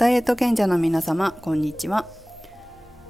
ダイエット賢者の皆様こんにちは。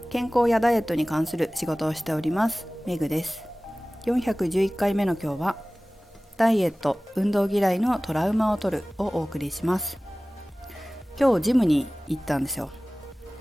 健康やダイエットに関する仕事をしておりますメグです。411回目の今日はダイエット運動嫌いのトラウマを取るをお送りします。今日ジムに行ったんですよ。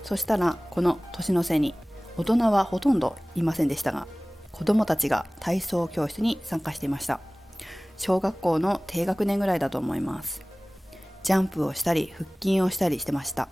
そしたらこの年の瀬に大人はほとんどいませんでしたが子供たちが体操教室に参加していました。小学校の低学年ぐらいだと思います。ジャンプをしたり腹筋をしたりしてました。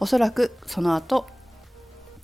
おそらくその後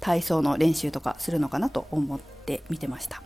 体操の練習とかするのかなと思って見てました。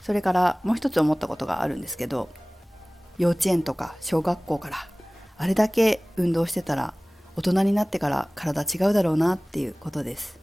それからもう一つ思ったことがあるんですけど幼稚園とか小学校からあれだけ運動してたら大人になってから体違うだろうなっていうことです。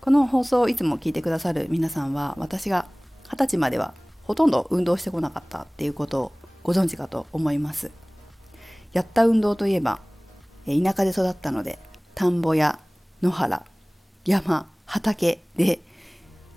この放送をいつも聞いてくださる皆さんは私が二十歳まではほとんど運動してこなかったっていうことをご存知かと思います。やった運動といえば田舎で育ったので田んぼや野原山畑で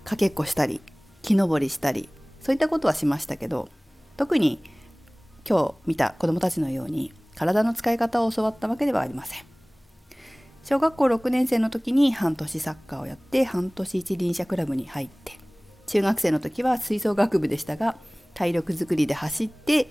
かけっこしたり木登りしたりそういったことはしましたけど特に今日見た子どもたちのように体の使い方を教わったわけではありません。小学校6年生の時に半年サッカーをやって半年一輪車クラブに入って中学生の時は吹奏楽部でしたが体力づくりで走って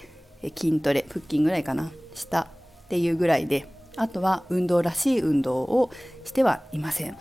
筋トレ腹筋ぐらいかなしたっていうぐらいであとは運動らしい運動をしてはいません。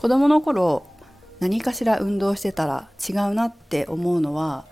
子供の頃何かしら運動してたら違うなって思うのは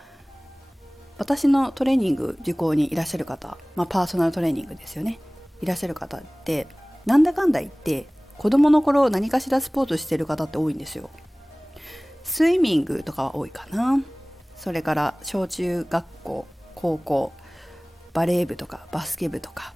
私のトレーニング受講にいらっしゃる方、まあ、パーソナルトレーニングですよね。いらっしゃる方ってなんだかんだ言って子供の頃何かしらスポーツしてる方って多いんですよ。スイミングとかは多いかな。それから小中学校高校バレー部とかバスケ部とか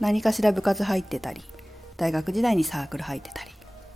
何かしら部活入ってたり大学時代にサークル入ってたり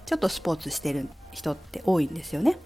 ちょっとスポーツしてる人って多いんですよね。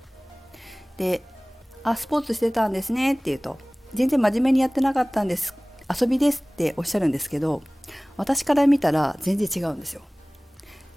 で「あスポーツしてたんですね」って言うと「全然真面目にやってなかったんです遊びです」っておっしゃるんですけど私から見たら全然違うんですよ。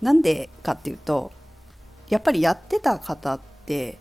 なんでかっていうとやっぱりやってた方って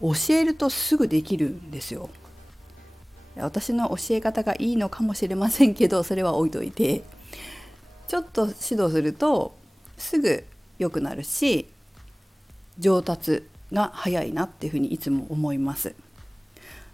教えるとすぐできるんですよ。私の教え方がいいのかもしれませんけどそれは置いといて。ちょっと指導するとすぐ良くなるし上達が早いなっていうふにいつも思います。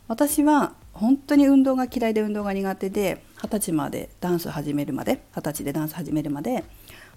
私は本当に運動が嫌いで運動が苦手で二十歳までダンス始めるまで二十歳でダンス始めるまで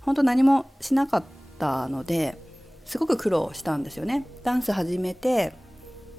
本当何もしなかったのですごく苦労したんですよね。ダンス始めて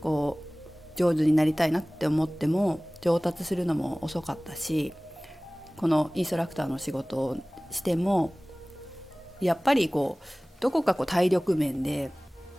こう上手になりたいなって思っても上達するのも遅かったしこのインストラクターの仕事をしてもやっぱりこうどこかこう体力面で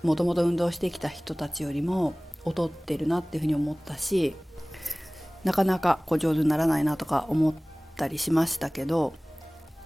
もともと運動してきた人たちよりも劣ってるなっていうふうに思ったしなかなかこう上手にならないなとか思ったりしましたけど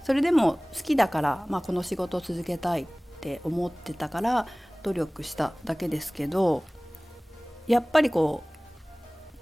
それでも好きだから、まあ、この仕事を続けたいって思ってたから努力しただけですけどやっぱりこう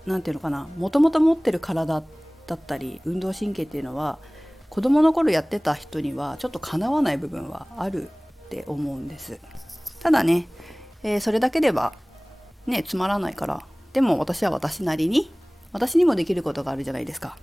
何て言うのかなもともと持ってる体だったり運動神経っていうのは子どもの頃やってた人にはちょっとかなわない部分はあるって思うんです。ただね、えー、それだけではねつまらないからでも私は私なりに私にもできることがあるじゃないですか。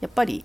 やっぱり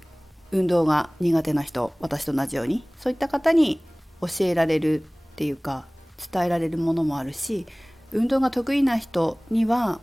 運動が苦手な人私と同じようにそういった方に教えられるっていうか伝えられるものもあるし運動が得意な人には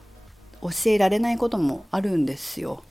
教えられないこともあるんですよ。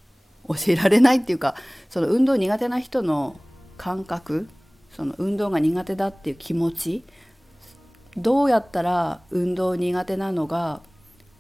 教えられないっていうかその運動苦手な人の感覚その運動が苦手だっていう気持ちどうやったら運動苦手なのが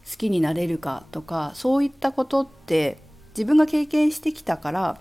好きになれるかとかそういったことって自分が経験してきたから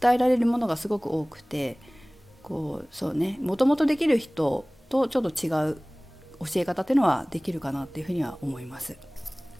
伝えられるものがすごく多くてこうそうねもともとできる人とちょっと違う教え方っていうのはできるかなっていうふうには思います。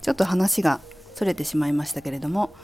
ちょっと話がそれてしまいましたけれども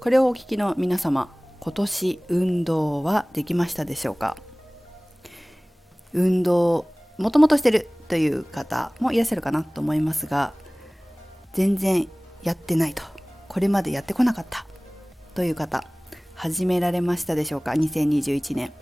これをお聞きの皆様今年運動はできましたでしょうか？運動もともとしてるという方もいらっしゃるかなと思いますが全然やってないと。これまでやってこなかった。という方始められましたでしょうか？2021年。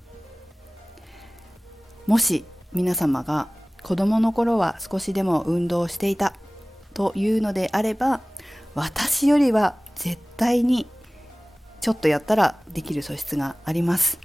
もし皆様が子どもの頃は少しでも運動していたというのであれば私よりは絶対にちょっとやったらできる素質があります。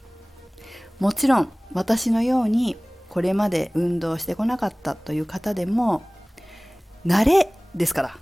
もちろん私のようにこれまで運動してこなかったという方でも慣れですから。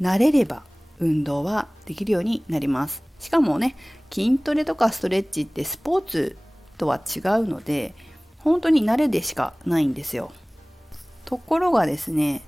慣れれば運動はできるようになります。しかもね筋トレとかストレッチってスポーツとは違うので本当に慣れでしかないんですよ。ところがですね、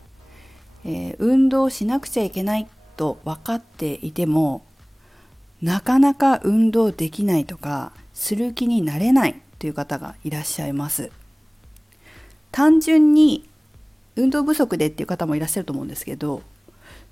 えー、運動しなくちゃいけないと分かっていてもなかなか運動できないとかする気になれないという方がいらっしゃいます単純に運動不足でっていう方もいらっしゃると思うんですけど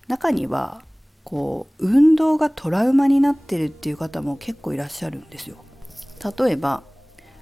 中にはこう運動がトラウマになってるっていう方も結構いらっしゃるんですよ。例えば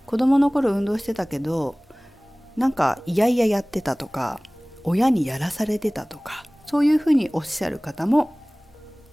子供の頃運動してたけどなんかいやいややってたとか親にやらされてたとかそういうふうにおっしゃる方も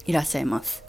いらっしゃいます。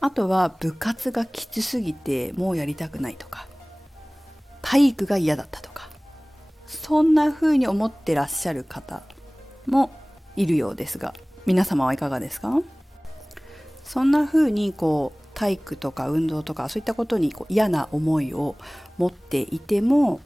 あとは部活がきつすぎてもうやりたくないとか体育が嫌だったとかそんな風に思ってらっしゃる方もいるようですが皆様はいかがですか？そんな風にこう体育とか運動とかそういったことにこう嫌な思いを持っていても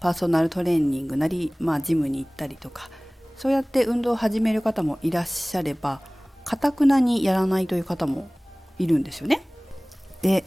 パーソナルトレーニングなり、まあ、ジムに行ったりとかそうやって運動を始める方もいらっしゃればかたくなにやらないという方もいるんですよね。で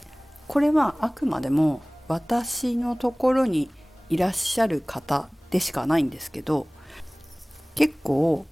これはあくまでも私のところにいらっしゃる方でしかないんですけど結構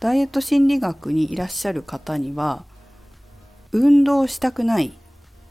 ダイエット心理学にいらっしゃる方には運動したくない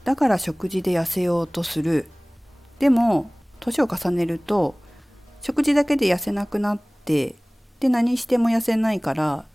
だから食事で痩せようとするでも年を重ねると食事だけで痩せなくなってで何しても痩せないから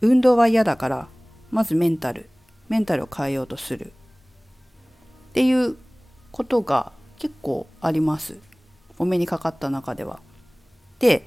運動は嫌だからまずメンタルメンタルを変えようとするっていうことが結構ありますお目にかかった中では。で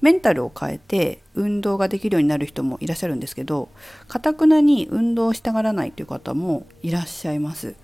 メンタルを変えて運動ができるようになる人もいらっしゃるんですけどかたくなに運動をしたがらないという方もいらっしゃいます。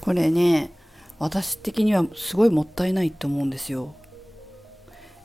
これね私的にはすごいもったいないと思うんですよ。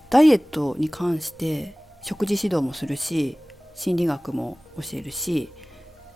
ダイエットに関して食事指導もするし心理学も教えるし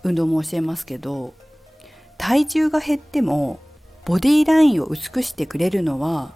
運動も教えますけど体重が減ってもボディラインを美してくれるのは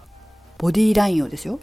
ボディラインをですよ。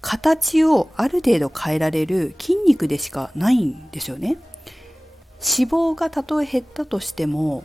形をある程度変えられる筋肉でしかないんですよね。脂肪がたとえ減ったとしても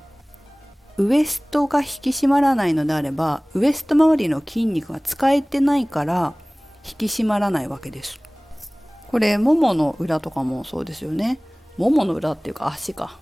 ウエストが引き締まらないのであればウエスト周りの筋肉が使えてないから引き締まらないわけです。これももの裏とかもそうですよね。ももの裏っていうか足か。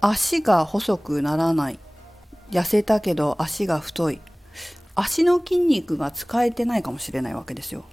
足が細くならない。痩せたけど足が太い。足の筋肉が使えてないかもしれないわけですよ。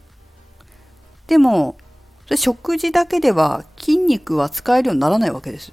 でもそれ食事だけでは筋肉は使えるようにならないわけです。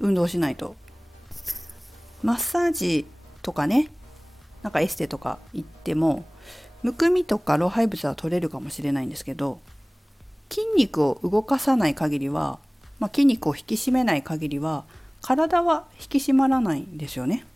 運動しないと。マッサージとかね。なんかエステとか行ってもむくみとか老廃物は取れるかもしれないんですけど筋肉を動かさない限りは、まあ、筋肉を引き締めない限りは体は引き締まらないんですよね。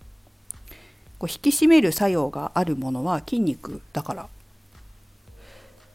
こう引き締める作用があるものは筋肉だから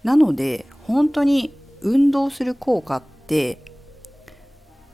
なので本当に運動する効果って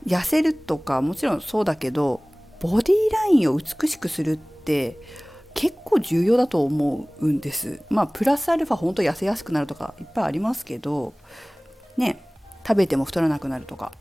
痩せるとかもちろんそうだけどボディラインを美しくするって結構重要だと思うんですまあプラスアルファ本当痩せやすくなるとかいっぱいありますけどね食べても太らなくなるとか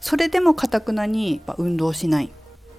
それでもかたくなに運動しないっ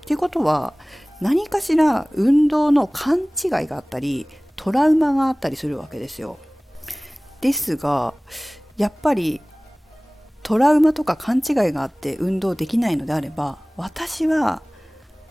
ていうことは何かしら運動の勘違いがあったりトラウマがあったりするわけですよ。ですがやっぱりトラウマとか勘違いがあって運動できないのであれば私は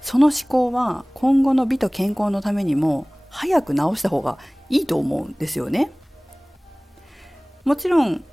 その思考は今後の美と健康のためにも早く治した方がいいと思うんですよね。もちろん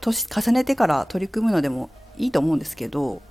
年重ねてから取り組むのでもいいと思うんですけど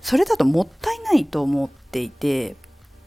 それだともったいないと思っていて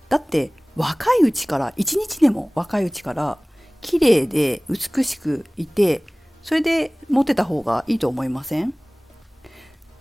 だって若いうちから一日でも若いうちから綺麗で美しくいてそれでモテた方がいいと思いません？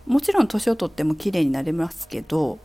もちろん年を取っても綺麗になれますけど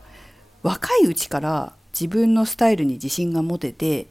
若いうちから自分のスタイルに自信が持てて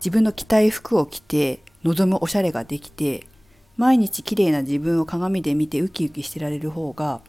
自分の着たい服を着て望むおしゃれができて毎日綺麗な自分を鏡で見てウキウキしてられる方が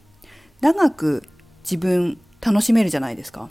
長く自分楽しめるじゃないですか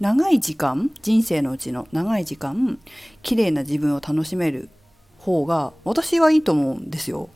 長い時間人生のうちの長い時間綺麗な自分を楽しめる方が私はいいと思うんですよ。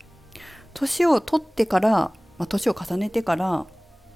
年を取ってから、まあ、年を重ねてから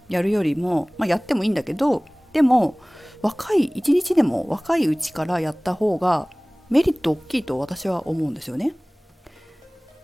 やるよりも、まあ、やってもいいんだけどでも若い一日でも若いうちからやった方がメリット大きいと私は思うんですよね。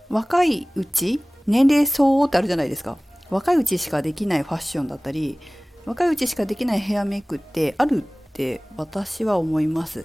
若いうち年齢相応ってあるじゃないですか。若いうちしかできないファッションだったり若いうちしかできないヘアメイクってあるって私は思います。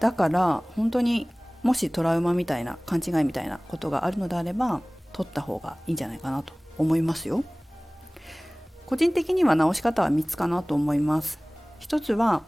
だから本当にもしトラウマみたいな勘違いみたいなことがあるのであれば取った方がいいんじゃないかなと思いますよ。個人的には治し方は3つかなと思います。一つは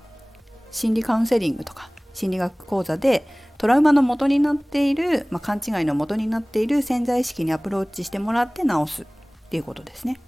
心理カウンセリングとか。心理学講座でトラウマの元になっている、まあ、勘違いの元になっている潜在意識にアプローチしてもらって治すっていうことですね。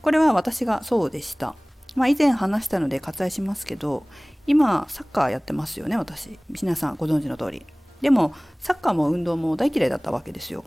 これは私がそうでした。まあ、以前話したので割愛しますけど今サッカーやってますよね私皆さんご存知の通りでもサッカーも運動も大嫌いだったわけですよ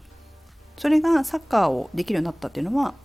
それがサッカーをできるようになったっていうのは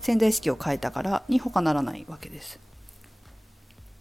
潜在意識を変えたからに他ならないわけです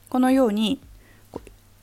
このように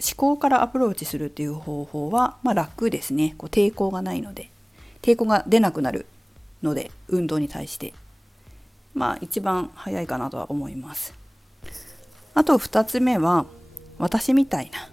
思考からアプローチするっていう方法は、まあ、楽ですね。こう抵抗がないので。抵抗が出なくなるので運動に対して。まあ一番早いかなとは思います。あと2つ目は私みたいな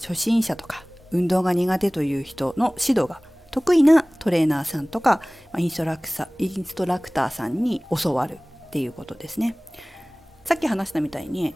初心者とか運動が苦手という人の指導が得意なトレーナーさんとかインストラクインストラクターさんに教わるっていうことですね。さっき話したみたいに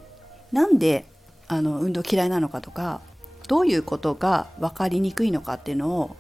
なんであの運動嫌いなのかとかどういうことが分かりにくいのかっていうのを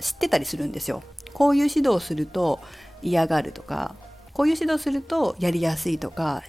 知ってたりするんですよ。こういう指導をすると嫌がるとかこういう指導するとやりやすいとか、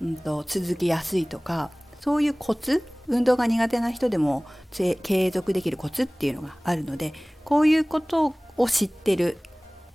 うんと、続きやすいとかそういうコツ運動が苦手な人でも継続できるコツっていうのがあるのでこういうことを知ってる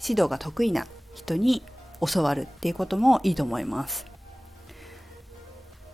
指導が得意な人に教わるっていうこともいいと思います。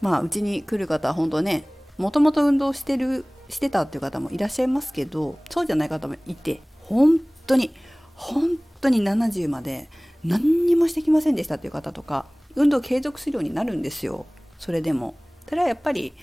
まあうちに来る方は本当ねもともと運動してるしてたっていう方もいらっしゃいますけどそうじゃない方もいて本当に本当に70まで何にもしてきませんでしたっていう方とか運動継続するようになるんですよそれでも。それはやっぱり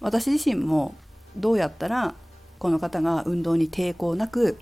私自身もどうやったらこの方が運動に抵抗なく、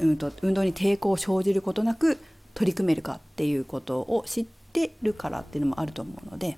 うんと、運動に抵抗を生じることなく取り組めるかっていうことを知ってるからっていうのもあると思うので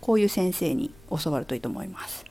こういう先生に教わるといいと思います。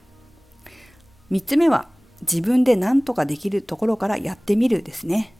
3つ目は自分で何とかできるところからやってみるですね。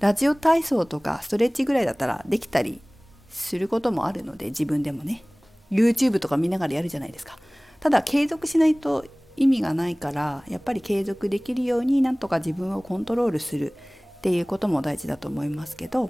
ラジオ体操とかストレッチぐらいだったらできたりすることもあるので自分でもね YouTube とか見ながらやるじゃないですか。ただ継続しないと意味がないからやっぱり継続できるようになんとか自分をコントロールするっていうことも大事だと思いますけど、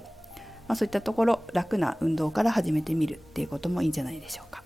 まあ、そういったところ楽な運動から始めてみるっていうこともいいんじゃないでしょうか。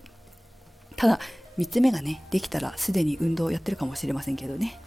ただ3つ目がねできたらすでに運動をやってるかもしれませんけどね。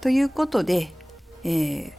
ということで、えー、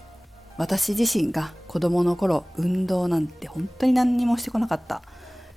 私自身が子どもの頃運動なんて本当に何にもしてこなかった。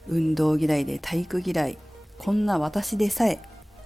運動嫌いで体育嫌いこんな私でさえ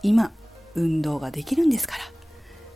今運動ができるんですから。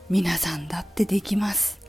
皆さんだってできます。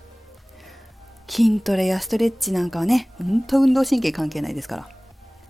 筋トレやストレッチなんかはねほんと運動神経関係ないですから。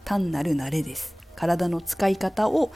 単なる慣れです。体の使い方を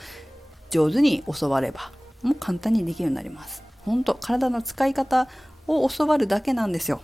上手に教わればもう簡単にできるようになります。本当体の使い方を教わるだけなんですよ。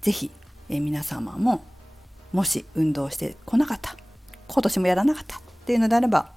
是非皆様ももし運動してこなかった今年もやらなかったっていうのであれば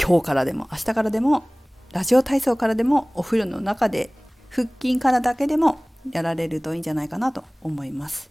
今日からでも明日からでもラジオ体操からでもお風呂の中で腹筋からだけでもやられるといいんじゃないかなと思います。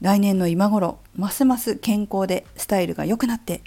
来年の今頃ますます健康でスタイルが良くなって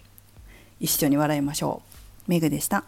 一緒に笑いましょう。メグでした。